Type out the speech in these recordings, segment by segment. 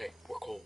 Okay, we're cool.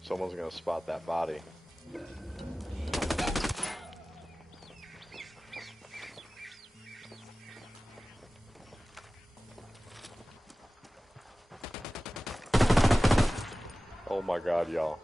Someone's gonna spot that body. Oh my god, y'all.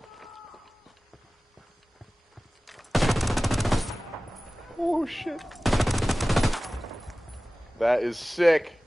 Oh shit. That is sick.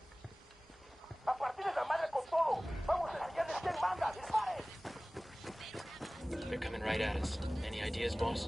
They're coming right at us. Any ideas, boss?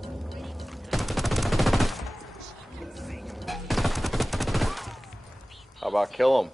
How about kill him?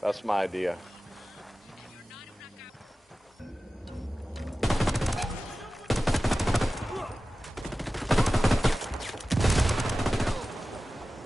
That's my idea.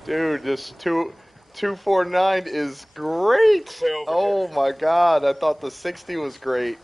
Dude, this two two four nine is great. Oh my god, I thought the sixty was great.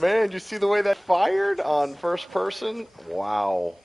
Man, you see the way that fired on first person? Wow.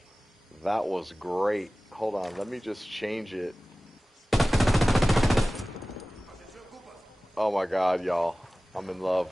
That was great. Hold on, let me just change it. Oh my god, y'all. I'm in love.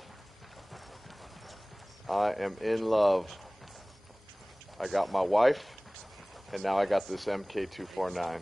I am in love. I got my wife, and now I got this MK249.